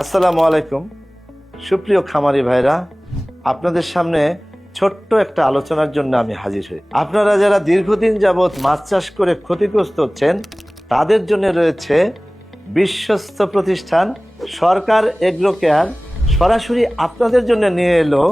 আসসালামু আলাইকুম। সুপ্রিয় খামারি ভাইরা, আপনাদের সামনে ছোট্ট একটা আলোচনার জন্য আমি হাজির হই। আপনারা যারা দীর্ঘদিন যাবৎ মাছ চাষ করে ক্ষতিগ্রস্ত হচ্ছেন, তাদের জন্য রয়েছে বিশ্বস্ত প্রতিষ্ঠান সরকার এগ্রো কেয়ার সরাসরি আপনাদের জন্য নিয়ে এলো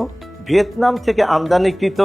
ভিয়েতনাম থেকে আমদানিকৃত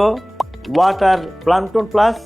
ওয়াটার প্লান্টন প্লাস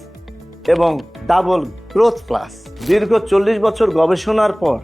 এবং ডাবল গ্রোথ প্লাস। দীর্ঘ চল্লিশ বছর গবেষণার পর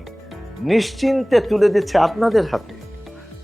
নিশ্চিন্তে তুলে দিচ্ছে আপনাদের হাতে।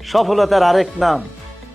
সফলতার আরেক নাম,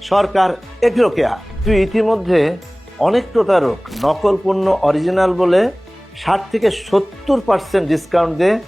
সরকার এগ্রো কেয়ার তুই ইতিমধ্যে অনেক প্রতারক নকল পণ্য অরিজিনাল বলে ষাট থেকে সত্তর পার্সেন্ট ডিসকাউন্ট দিয়ে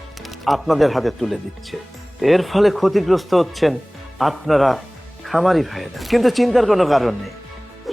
আপনাদের হাতে তুলে দিচ্ছে। এর ফলে ক্ষতিগ্রস্ত হচ্ছেন আপনারা খামারি ভাইয়েরা। কিন্তু চিন্তার কোনো কারণ নেই।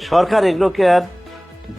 সরকার এগ্রো কেয়ার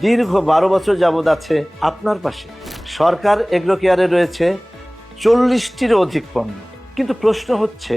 দীর্ঘ বারো বছর যাবৎ আছে আপনার পাশে। সরকার এগ্রো কেয়ারে রয়েছে চল্লিশটিরও অধিক পণ্য। কিন্তু প্রশ্ন হচ্ছে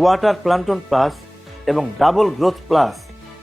ওয়াটার প্লান্টন প্লাস এবং ডাবল গ্রোথ প্লাস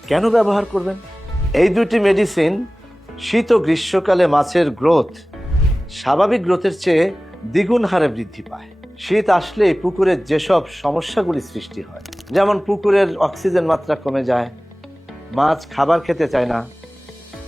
কেন ব্যবহার করবেন? এই দুটি মেডিসিন শীত ও গ্রীষ্মকালে মাছের গ্রোথ স্বাভাবিক গ্রোথের চেয়ে দ্বিগুণ হারে বৃদ্ধি পায়। শীত আসলেই পুকুরের যেসব সমস্যাগুলি সৃষ্টি হয়, যেমন পুকুরের অক্সিজেন মাত্রা কমে যায়, মাছ খাবার খেতে চায় না,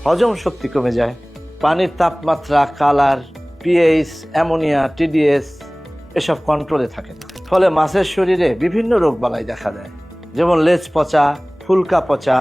হজম শক্তি কমে যায়, পানির তাপমাত্রা কালার পিএইচ অ্যামোনিয়া টিডিএস এসব কন্ট্রোলে থাকে না। ফলে মাছের শরীরে বিভিন্ন রোগবালাই দেখা দেয়। যেমন লেজ পচা, ফুলকা পচা,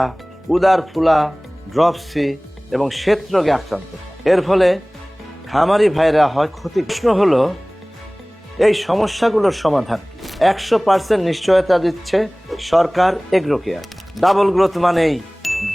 উদার ফুলা ড্রপসি এবং শ্বেত রোগে আক্রান্ত। এর ফলে খামারি ভাইরা হয় ক্ষতি প্রশ্ন হলো, এই সমস্যাগুলোর সমাধান একশো পার্সেন্ট নিশ্চয়তা দিচ্ছে Sarkar agro care double growth মানেই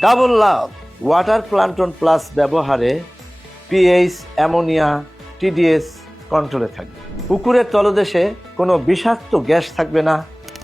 ডাবল লাভ। ওয়াটার প্লান্টন প্লাস ব্যবহারে পিএইচ অ্যামোনিয়া টিডিএস কন্ট্রোলে থাকবে। পুকুরের তলদেশে কোনো বিষাক্ত গ্যাস থাকবে না,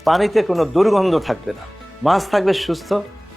পানিতে কোনো দুর্গন্ধ থাকবে না। মাছ থাকবে সুস্থ,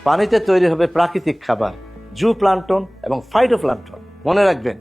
পানিতে তৈরি হবে প্রাকৃতিক খাবার জু প্লান্টন এবং ফাইটো প্লান্টন মনে রাখবেন,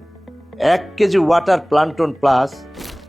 এক কেজি ওয়াটার প্লান্টন প্লাস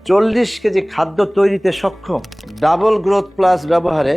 চল্লিশ কেজি খাদ্য তৈরিতে সক্ষম, ডাবল গ্রোথ প্লাস ব্যবহারে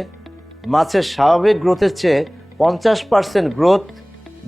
মাছের স্বাভাবিক গ্রোথের চেয়ে পঞ্চাশ পার্সেন্ট গ্রোথ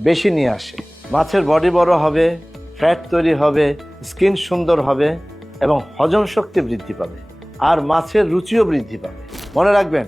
বেশি নিয়ে আসে। মাছের বডি বড় হবে, ফ্যাট তৈরি হবে, স্কিন সুন্দর হবে এবং হজম শক্তি বৃদ্ধি পাবে, আর মাছের রুচিও বৃদ্ধি পাবে। মনে রাখবেন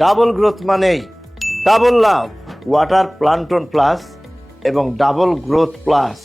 ডাবল গ্রোথ মানেই ডাবল লাভ ওয়াটার প্লান্টন প্লাস এবং ডাবল গ্রোথ প্লাস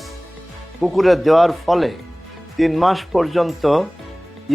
পুকুরে দেওয়ার ফলে তিন মাস পর্যন্ত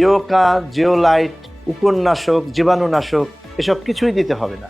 ইয়োকা, জিওলাইট, উপন্যাসক, জীবাণুনাশক, এসব কিছুই দিতে হবে না।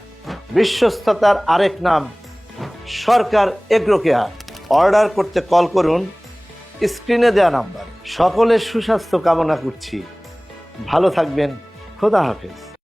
বিশ্বস্ততার আরেক নাম, সরকার এগ্রো কেয়ার অর্ডার করতে কল করুন স্ক্রিনে দেওয়া নাম্বার। সকলের সুস্বাস্থ্য কামনা করছি। ভালো থাকবেন। খোদা হাফেজ।